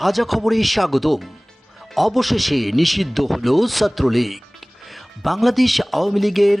তাজা খবরে স্বাগতম। অবশেষে নিষিদ্ধ হল ছাত্রলীগ। বাংলাদেশ আওয়ামী লীগের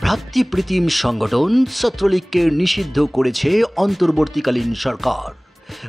ভ্রাতৃপ্রীতিম সংগঠন ছাত্রলীগকে নিষিদ্ধ করেছে অন্তর্বর্তীকালীন সরকার।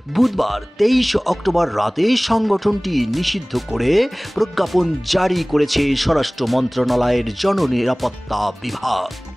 বুধবার তেইশ অক্টোবর রাতে সংগঠনটি নিষিদ্ধ করে প্রজ্ঞাপন জারি করেছে স্বরাষ্ট্র মন্ত্রণালয়ের জননিরাপত্তা বিভাগ।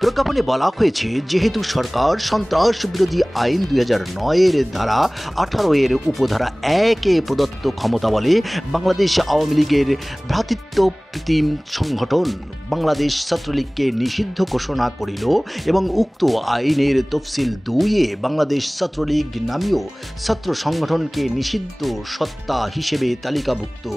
প্রজ্ঞাপনে বলা হয়েছে, যেহেতু সরকার সন্ত্রাস বিরোধী আইন দুই হাজার নয়ের ধারা আঠারো এর উপধারা একে প্রদত্ত ক্ষমতা বলে বাংলাদেশ আওয়ামী লীগের ভ্রাতৃত্ব প্রীতিম সংগঠন বাংলাদেশ ছাত্রলীগকে নিষিদ্ধ ঘোষণা করিল এবং উক্ত আইনের তফসিল দুইয়ে বাংলাদেশ ছাত্রলীগ নামীয় ছাত্র সংগঠনকে নিষিদ্ধ সত্তা হিসেবে তালিকাভুক্ত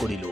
করিল।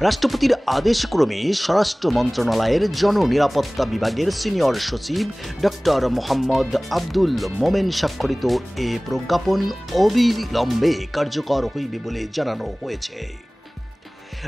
রাষ্ট্রপতির আদেশক্রমে স্বরাষ্ট্র মন্ত্রণালয়ের জননিরাপত্তা বিভাগের সিনিয়র সচিব ডক্টর মোহাম্মদ আব্দুল মোমেন স্বাক্ষরিত এ প্রজ্ঞাপন অবিলম্বে কার্যকর হইবে বলে জানানো হয়েছে।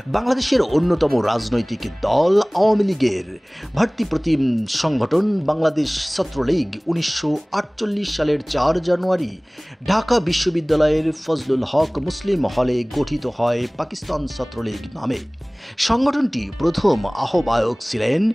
বাংলাদেশের অন্যতম রাজনৈতিক দল আওয়ামী লীগের ভর্তিপ্রতিম সংগঠন বাংলাদেশ ছাত্রলীগ উনিশশো আটচল্লিশ সালের চার জানুয়ারি ঢাকা বিশ্ববিদ্যালয়ের ফজলুল হক মুসলিম হলে গঠিত হয় পাকিস্তান ছাত্রলীগ নামে। সংগঠনটি প্রথম আহ্বায়ক ছিলেন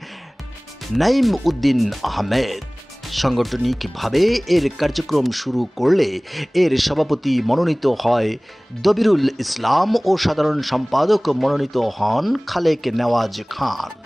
নাইম উদ্দিন আহমেদ। সাংগঠনিকভাবে এর কার্যক্রম শুরু করলে এর সভাপতি মনোনীত হয়? দবিরুল ইসলাম ও সাধারণ সম্পাদক মনোনীত হন খালেক নেওয়াজ খান।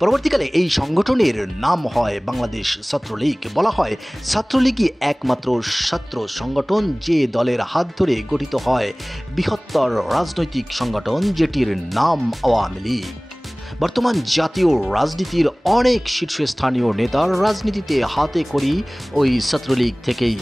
পরবর্তীকালে এই সংগঠনের নাম হয় বাংলাদেশ ছাত্রলীগ। বলা হয়, ছাত্রলীগই একমাত্র ছাত্র সংগঠন যে দলের হাত ধরে গঠিত হয়। বৃহত্তর রাজনৈতিক সংগঠন যেটির নাম আওয়ামী লীগ। বর্তমান জাতীয় রাজনীতির অনেক শীর্ষস্থানীয় নেতার রাজনীতিতে হাতে করি ওই ছাত্রলীগ থেকেই।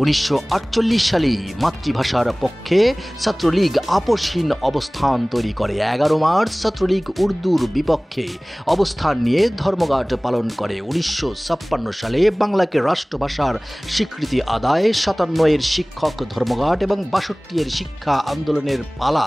উনিশশো আটচল্লিশ সালে মাতৃভাষার পক্ষে ছাত্রলীগ আপসহীন অবস্থান তৈরি করে। এগারো মার্চ ছাত্রলীগ উর্দুর বিপক্ষে অবস্থান নিয়ে ধর্মঘাট পালন করে। উনিশশো ছাপ্পান্ন সালে বাংলাকে রাষ্ট্রভাষার স্বীকৃতি আদায় সাতান্ন এর শিক্ষক ধর্মঘট এবং বাষট্টি এর শিক্ষা আন্দোলনের পালা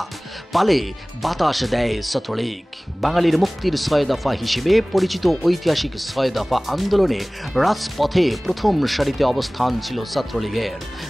পালে বাতাস দেয় ছাত্রলীগ। বাঙালির মুক্তির ছয় দফা হিসেবে পরিচিত ঐতিহাসিক ছয় দফা আন্দোলনে রাজপথে প্রথম সারিতে অবস্থান ছিল ছাত্রলীগের।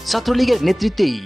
ছাত্রলীগের নেতৃত্বেই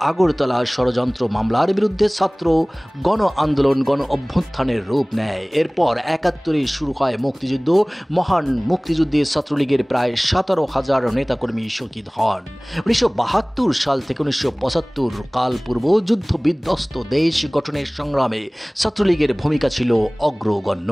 আগরতলা ষড়যন্ত্র মামলার বিরুদ্ধে ছাত্র গণ আন্দোলন, গণ অভ্যুত্থানের রূপ নেয়। এরপর একাত্তরে শুরু হয় মুক্তিযুদ্ধ। মহান মুক্তিযুদ্ধে ছাত্রলীগের প্রায় সতেরো হাজার নেতাকর্মী শহীদ হন। উনিশশো বাহাত্তর সাল থেকে উনিশশো পঁচাত্তর কাল পূর্ব যুদ্ধ বিধ্বস্ত দেশ গঠনের সংগ্রামে ছাত্রলীগের ভূমিকা ছিল অগ্রগণ্য।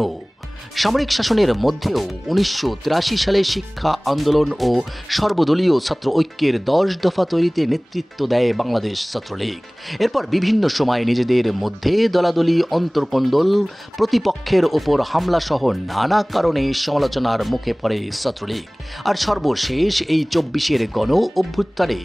সামরিক শাসনের মধ্যেও উনিশশো তিরাশি সালে শিক্ষা, আন্দোলন ও সর্বদলীয় ছাত্র ঐক্যের দশ দফা তৈরিতে নেতৃত্ব দেয় বাংলাদেশ ছাত্রলীগ। এরপর বিভিন্ন সময় নিজেদের মধ্যে দলাদলি, অন্তর্কন্দল, প্রতিপক্ষের ওপর হামলা সহ নানা কারণে সমালোচনার মুখে পড়ে ছাত্রলীগ। আর সর্বশেষ এই চব্বিশের গণ অভ্যুত্থানে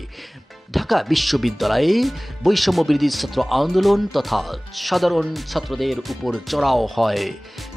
ঢাকা বিশ্ববিদ্যালয়ে বৈষম্য বিরোধী ছাত্র আন্দোলন তথা সাধারণ ছাত্রদের উপর চড়াও হয়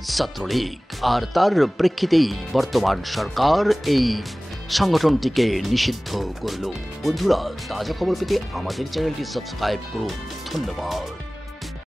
ছাত্রলীগ। আর তার প্রেক্ষিতেই বর্তমান সরকার এই সংগঠনটিকে নিষিদ্ধ করল। বন্ধুরা, তাজা খবর পেতে আমাদের চ্যানেলটি সাবস্ক্রাইব করুন। ধন্যবাদ।